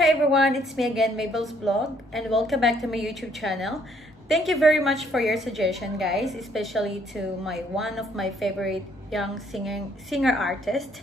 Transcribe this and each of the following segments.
Hi everyone, it's me again, Mabel's Blog, and welcome back to my YouTube channel. Thank you very much for your suggestion, guys, especially to my one of my favorite young singing singer artist,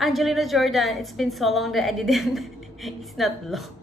Angelina Jordan. It's been so long that I didn't. it's not long.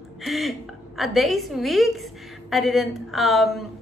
A days, weeks, I didn't um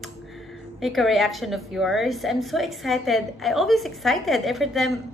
make a reaction of yours. I'm so excited. I always excited every time.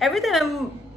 Every time I'm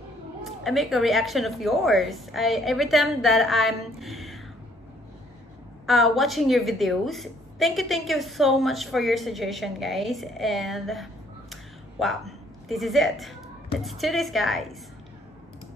I make a reaction of yours. I every time that I'm uh, watching your videos. Thank you, thank you so much for your suggestion, guys. And wow, this is it. Let's do this, guys.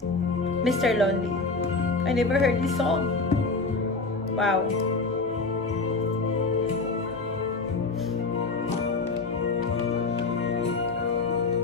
Mr. Lonely. I never heard this song. Wow.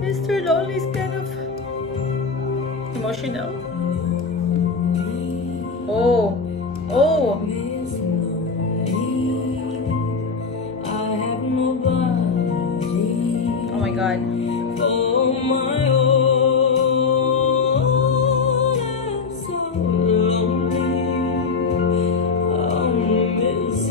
Mr. Lonely is kind of emotional. Oh.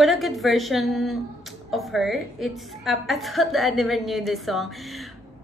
What a good version of her. It's uh, I thought that I never knew this song.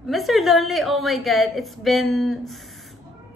Mr. Lonely, oh my god, it's been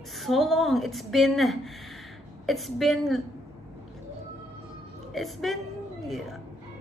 so long. It's been it's been it's been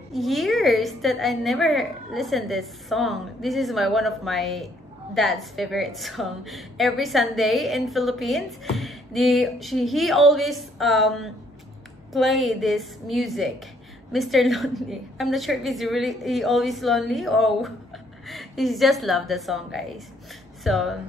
years that I never listened this song. This is my one of my dad's favorite song. Every Sunday in Philippines, the she he always um play this music. Mr. Lonely. I'm not sure if he's really he always lonely or he just love the song, guys. So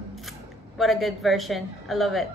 what a good version. I love it.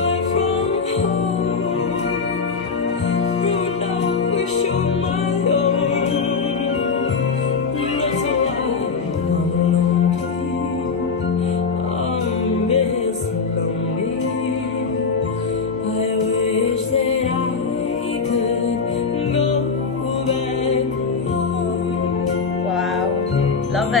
It's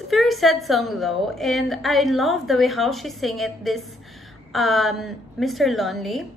a very sad song though, and I love the way how she sing it. This, um, Mr. Lonely.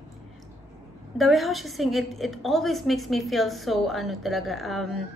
The way how she sing it, it always makes me feel so ano talaga um,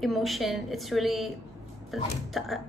emotion. It's really,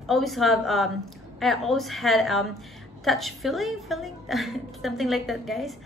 always have um, I always had um, touch feeling, feeling something like that, guys.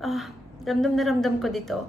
Ah, ramdam na ramdam ko dito.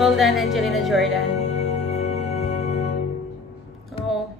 Well done, Angelina Jordan. Oh,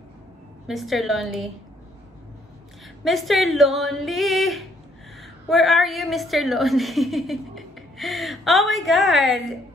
Mr. Lonely. Mr. Lonely! Where are you, Mr. Lonely? oh my god!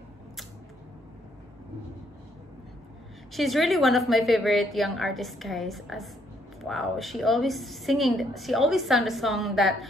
She's really one of my favorite young artists, guys. As wow, she always singing. She always sang the song that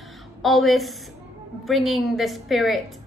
always bringing the spirit,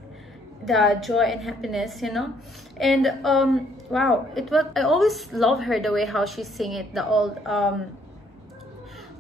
the joy and happiness. You know, and um, wow, it was. I always love her the way how she sing it. The old um,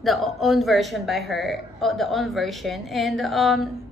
the own version by her, the own version, and um,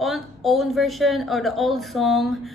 on own version or the old song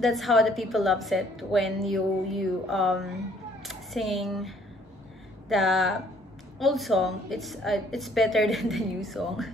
that's how the people loves it when you you um singing the old song it's uh, it's better than the new song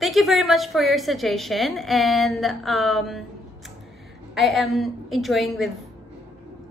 thank you very much for your suggestion and um i am enjoying with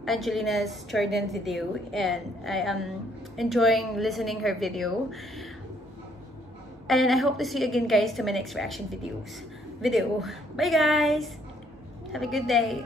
angelina's jordan video and i am enjoying listening her video. And i hope to see you again guys to my next reaction videos. Video. Bye guys. Have a good day